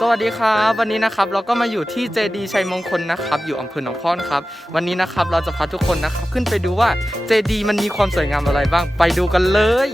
สวัสดีครับวันนี้นะครับเราก็มาอยู่ที่เจดีชัยมงคลนะครับ อยู่อำเภอหนองพอนครับ วันนี้นะครับเราจะพาทุกคนนะครับขึ้นไปดูว่าเจดีมันมีความสวยงามอะไรบ้าง ไปดูกันเลย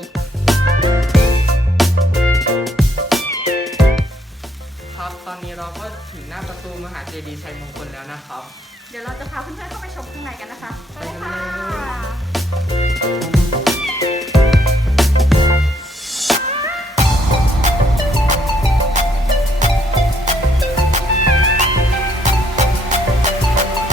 ครับตอนนี้เราก็ถึงหน้าประตูมหาเจดีชัยมงคลแล้วนะครับ เดี๋ยวเราจะพาเพื่อนๆเข้าไปชมข้างในกันนะคะไปเลยค่ะ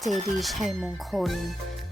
เจดีย์ชัยมงคล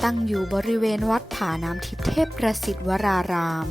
ตั้งอยู่บริเวณวัดผาน้ำทิพเทพประสิทธิ์วราราม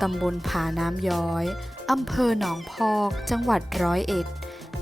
ตำบลผาน้ำย้อย อำเภอหนองพอก จังหวัดร้อยเอ็ด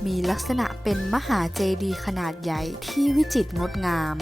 มีลักษณะเป็นมหาเจดีย์ขนาดใหญ่ที่วิจิตรงดงาม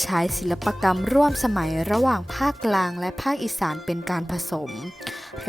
ใช้ศิลปกรรมร่วมสมัยระหว่างภาคกลางและภาคอีสานเป็นการผสม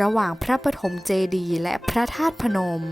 ระหว่างพระปฐมเจดีย์และพระธาตุพนม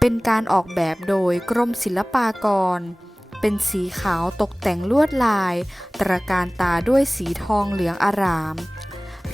เป็นการออกแบบโดยกรมศิลปากร เป็นสีขาวตกแต่งลวดลาย ตระการตาด้วยสีทองเหลืองอาราม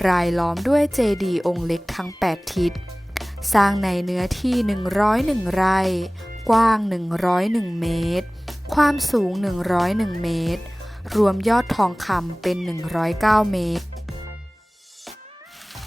รายล้อมด้วยเจดีย์องค์เล็กทั้ง 8 ทิศ สร้างในเนื้อที่ 101 ไร่ กว้าง 101 เมตร ความสูง 101 เมตร รวมยอดทองคำเป็น 109 เมตร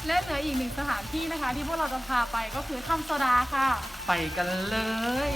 และเหลืออีกหนึ่งสถานที่นะคะ ที่พวกเราจะพาไปก็คือถ้ำโซดาค่ะ ไปกันเลย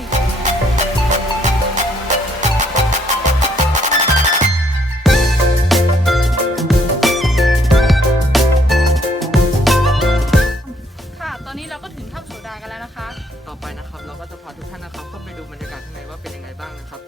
ดากันแล้วนะคะ ต่อไปนะครับเราก็จะพาทุกท่านนะครับเข้าไปดูบรรยากาศข้างในว่าเป็นยังไงบ้างนะครับ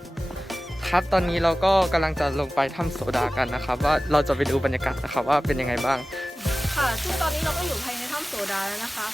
ครับตอนนี้เราก็กำลังจะลงไปถ้ำโสดากันนะครับ ว่าเราจะไปดูบรรยากาศนะครับว่าเป็นยังไงบ้าง ค่ะ ซึ่งตอนนี้เราก็อยู่ภายในถ้ำโซดาแล้วนะคะ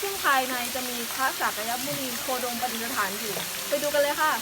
ซึ่งภายในจะมีพระสักยมุนีโคดมปฏิสถานอยู่ ไปดูกันเลยค่ะ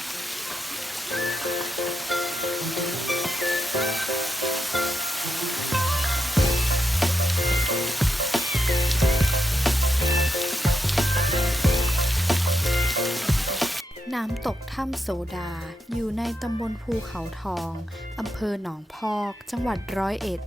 น้ำตกถ้ำโสดา อยู่ในตำบลภูเขาทองอำเภอหนองพอก จังหวัดร้อยเอ็ด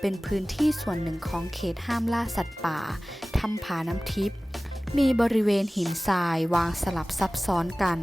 เป็นพื้นที่ส่วนหนึ่งของเขตห้ามล่าสัตว์ป่าถ้ำผาน้ำทิพย์มีบริเวณหินทรายวางสลับซับซ้อนกัน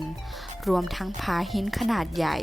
รวมทั้งผาหินขนาดใหญ่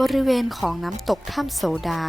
บริเวณของน้ำตกถ้ำโสดา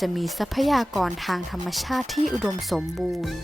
จะมีทรัพยากรทางธรรมชาติที่อุดมสมบูรณ์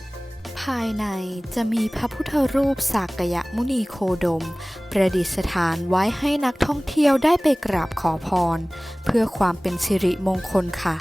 ภายในจะมีพระพุทธรูปสากยะมุนีโคดม ประดิษฐานไว้ให้นักท่องเที่ยวได้ไปกราบขอพร เพื่อความเป็นสิริมงคลค่ะ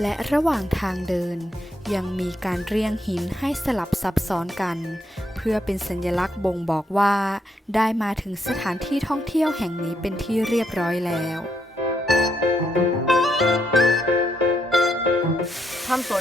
และระหว่างทางเดิน ยังมีการเรียงหินให้สลับซับซ้อนกัน เพื่อเป็นสัญลักษณ์บ่งบอกว่า ได้มาถึงสถานที่ท่องเที่ยวแห่งนี้เป็นที่เรียบร้อยแล้ว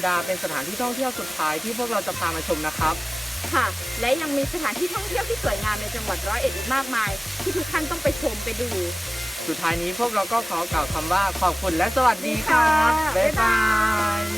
ดาเป็นสถานที่ท่องเที่ยวสุดท้ายที่พวกเราจะพามาชมนะครับ ค่ะ และยังมีสถานที่ท่องเที่ยวที่สวยงามในจังหวัดร้อยเอ็ดอีกมากมาย ที่ทุกท่านต้องไปชมไปดู สุดท้ายนี้พวกเราก็ขอกล่าวคำว่าขอบคุณและสวัสดีครับ